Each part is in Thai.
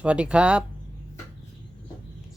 สวัสดีครับ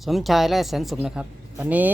สมชายและแสนสุขนะครับ วันนี้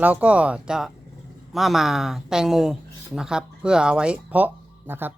เราก็จะมามาแตงโมนะครับ เพื่อเอาไว้เพาะนะครับ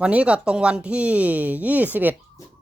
วันนี้ก็ตรงวันที่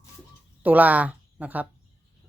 21 ตุลานะครับ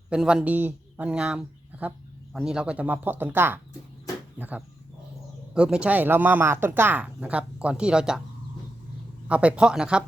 เป็นวันดีวันงามนะครับ วันนี้เราก็จะมาเพาะต้นกล้านะครับเออไม่ใช่เรามามาต้นกล้านะครับ ก่อนที่เราจะเอาไปเพาะนะครับ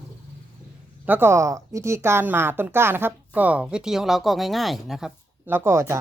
แล้วก็วิธีการหมาต้นกล้านะครับ ก็วิธีของเราก็ง่าย ๆนะครับเราก็จะ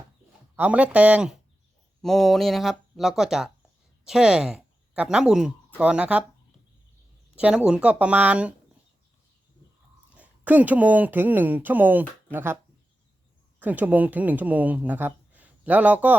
เอาเมล็ดแตงโมนี่นะครับ เราก็จะแช่กับน้ำอุ่นก่อนนะครับ แช่น้ำอุ่นก็ประมาณ ครึ่งชั่วโมงถึงหนึ่งชั่วโมงนะครับ ครึ่งชั่วโมงถึงหนึ่งชั่วโมงนะครับ แล้วเราก็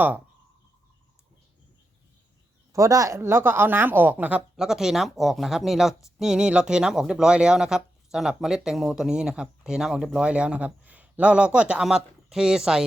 พอได้แล้วก็เอาน้ำออกนะครับ แล้วก็เทน้ำออกนะครับ นี่เรานี่นี่เราเทน้ำออกเรียบร้อยแล้วนะครับ สำหรับเมล็ดแตงโมตัวนี้นะครับ เทน้ำออกเรียบร้อยแล้วนะครับ แล้วเราก็จะเอามาเทใส่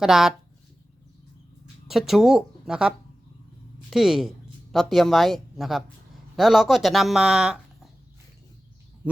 กระดาษเช็ดชูนะครับ ที่เราเตรียมไว้นะครับ แล้วเราก็จะนำมา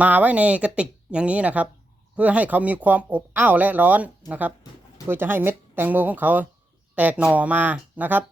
มาไว้ในกระติกอย่างนี้นะครับ เพื่อให้เขามีความอบอ้าวและร้อนนะครับ เพื่อจะให้เม็ดแตงโมของเขาแตกหน่อมานะครับ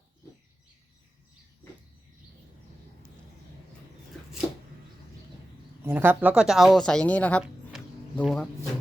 นี่นะครับแล้วก็จะเอาใส่อย่างนี้นะครับ ดูครับดู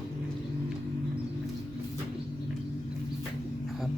ครับ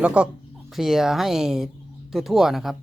แล้วก็เคลียร์ให้ทั่วๆนะครับ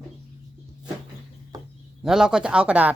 แล้วเราก็จะเอากระดาษ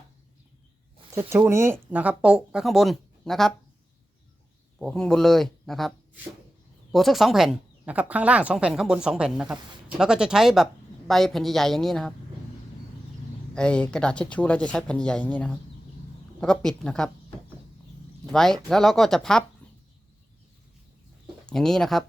เช็ดชูนี้นะครับโปะไปข้างบนนะครับโปะข้างบนเลยนะครับโปะสักสองแผ่นนะครับ ข้างล่างสองแผ่นข้างบนสองแผ่นนะครับ แล้วก็จะใช้แบบใบแผ่นใหญ่ๆอย่างนี้นะครับ ไอกระดาษเช็ดชูเราจะใช้แผ่นใหญ่อย่างนี้นะครับ แล้วก็ปิดนะครับ ไว้แล้วเราก็จะพับ อย่างนี้นะครับ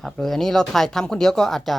พับเลยอันนี้เราถ่ายทำคนเดียวก็อาจจะ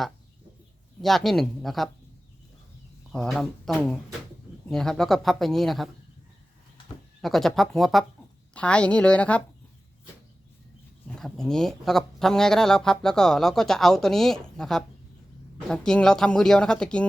ยากนิดหนึ่งนะครับ ขอเราต้องนี่นะครับ แล้วก็พับไปงนี้นะครับ แล้วก็จะพับหัวพับท้ายอย่างนี้เลยนะครับนะครับอย่างนี้แล้วก็ทำไงก็ได้เราพับแล้วก็เราก็จะเอาตัวนี้นะครับ จริงเราทำมือเดียวนะครับแต่จริง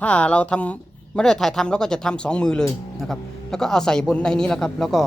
ถ้าเราทำไม่ได้ถ่ายทำเราก็จะทำสองมือเลยนะครับ แล้วก็เอาใส่บนในนี้แล้วครับ แล้วก็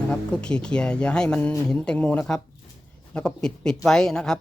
นะครับก็เขี่ยๆอย่าให้มันเห็นแตงโมนะครับ แล้วก็ปิดปิดไว้นะครับ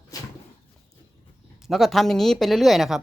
แล้วก็ทำอย่างนี้ไปเรื่อยๆนะครับ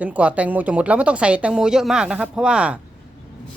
จนกว่าแตงโมจะหมดเราไม่ต้องใส่แตงโมเยอะมากนะครับ เพราะว่า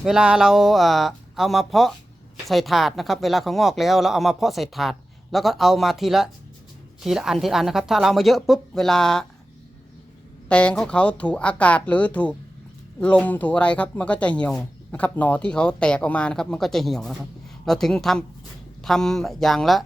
เวลาเราเอามาเพาะใส่ถาดนะครับ เวลาเขางอกแล้วเราเอามาเพาะใส่ถาด แล้วก็เอามาทีละ ทีละอันทีละอันนะครับ ถ้าเรามาเยอะปุ๊บเวลาแตงของเขาถูกอากาศหรือถูกลมถูกอะไรครับ มันก็จะเหี่ยวนะครับหนอที่เขาแตกออกมานะครับ มันก็จะเหี่ยวนะครับ เราถึงทำทำอย่างละ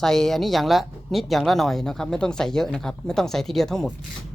ใส่อันนี้อย่างละนิดอย่างละหน่อยนะครับ ไม่ต้องใส่เยอะนะครับ ไม่ต้องใส่ทีเดียวทั้งหมด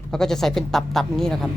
เราก็จะใส่เป็นตับๆอย่างนี้นะครับ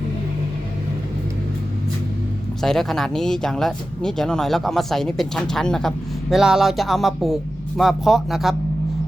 ใส่ได้ขนาดนี้อย่างละนิดอย่างละหน่อยแล้วก็เอามาใส่นี่เป็นชั้นๆนะครับ เวลาเราจะเอามาปลูกมาเพาะนะครับ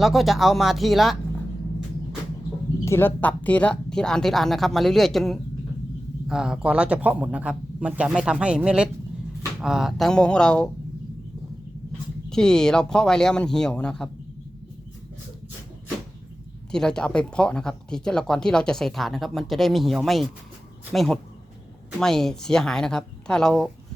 เราก็จะเอามาทีละ ทีละตับทีละทีละอันทีละอันนะครับ มาเรื่อยๆจนอ่ากว่าเราจะเพาะหมดนะครับ มันจะไม่ทำให้เมล็ดแตงโมของเรา ที่เราเพาะไว้แล้วมันเหี่ยวนะครับ ที่เราจะเอาไปเพาะนะครับ ที่จะก่อนที่เราจะใส่ถาดนะครับ มันจะได้ไม่เหี่ยวไม่ไม่หดไม่เสียหายนะครับ ถ้าเรา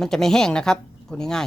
มันจะไม่แห้งนะครับพูดง่าย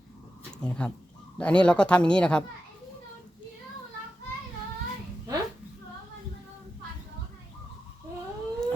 ๆนี่นะครับ อันนี้เราก็ทำอย่างนี้นะครับ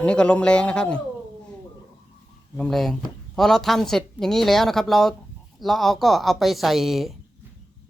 อันนี้ก็ลมแรงนะครับนี่ลมแรง พอเราทำเสร็จอย่างนี้แล้วนะครับ เราเราเอาก็เอาไปใส่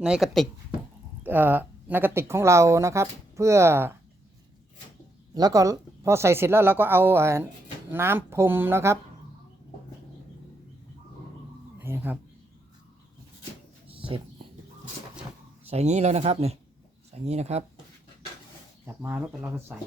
ในกระติกเอ่อในกระติกของเรานะครับ เพื่อ แล้วก็พอใส่เสร็จแล้วเราก็เอาน้ำพรมนะครับนี่นะครับเสร็จใส่งี้เลยนะครับนี่ใส่งี้นะครับจับมาแล้วก็เราก็ใส่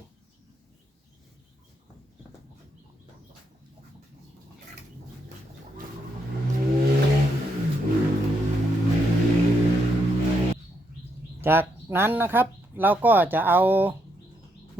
จากนั้นนะครับเราก็จะเอา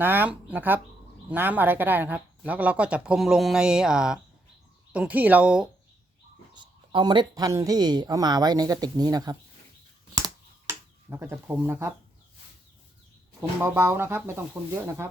น้ำนะครับ น้ำอะไรก็ได้นะครับ แล้วเราก็จะพรมลงในตรงที่เราเอาเมล็ดพันธุ์ที่เอามาไว้ในกระติกนี้นะครับแล้วก็จะพรมนะครับพรมเบาๆนะครับ ไม่ต้องพรมเยอะนะครับ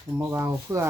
พรมเบาๆเพื่อ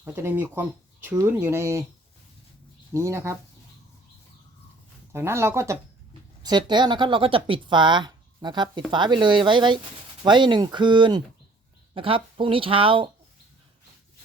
เขาจะได้มีความชื้นอยู่ในนี้นะครับ จากนั้นเราก็จะ เสร็จแล้วนะครับ เราก็จะปิดฝานะครับ ปิดฝาไปเลยไว้ไว้ไว้หนึ่งคืนนะครับพรุ่งนี้เช้า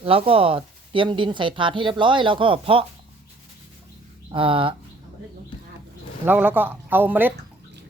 เราก็เตรียมดินใส่ถาดให้เรียบร้อยเราก็เพาะเราเราก็เอาเมล็ด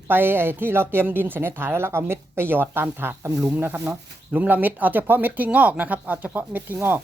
ไปไอ้ที่เราเตรียมดินใส่ในถาดแล้วเราเอาเม็ดไปหยอดตามถาดตามหลุมนะครับเนาะหลุมละเม็ดเอาเฉพาะเม็ดที่งอกนะครับเอาเฉพาะเม็ดที่งอก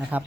นะครับ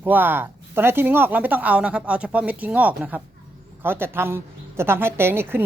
เพราะว่าตอนนี้ที่ไม่งอกเราไม่ต้องเอานะครับ เอาเฉพาะเม็ดที่งอกนะครับ เขาจะทำ จะทำให้แตงนี่ขึ้น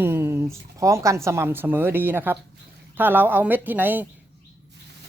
พร้อมกันสม่ำเสมอดีนะครับ ถ้าเราเอาเม็ดที่ไหน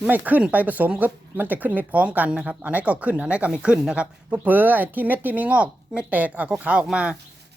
ไม่ขึ้นไปผสมก็มันจะขึ้นไม่พร้อมกันนะครับ อันไหนก็ขึ้นอันไหนก็ไม่ขึ้นนะครับเผลอไอ้ที่เม็ดที่ไม่งอก ไม่แตกเอาขาวออกมา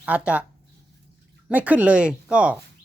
อาจจะไม่ขึ้นเลยก็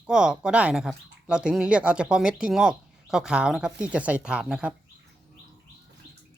ก็ก็ได้นะครับ เราถึงเรียกเอาเฉพาะเม็ดที่งอกขาวๆนะครับ ที่จะใส่ถาดนะครับ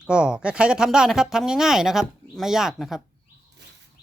ก็ใครๆก็ทำได้นะครับทำง่าย ๆนะครับ ไม่ยากนะครับ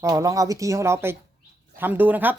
ก็ลองเอาวิธีของเราไปทำดูนะครับ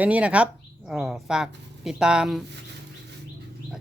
ค่นี้นะครับฝากติดตาม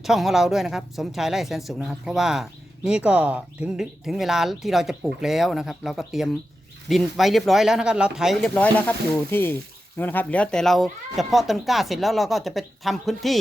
ช่องของเราด้วยนะครับ สมชายไร่แสนสุขนะครับ เพราะว่านี่ก็ถึงถึงเวลาที่เราจะปลูกแล้วนะครับ เราก็เตรียมดินไว้เรียบร้อยแล้วนะครับ เราไถเรียบร้อยแล้วครับ อยู่ที่นู่นนะครับแล้วแต่เราจะเพาะต้นกล้าเสร็จแล้วเราก็จะไปทำพื้นที่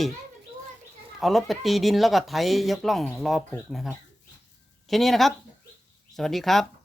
เอารถไปตีดินแล้วก็ไถยกล่องรอปลูกนะครับ แค่นี้นะครับ สวัสดีครับ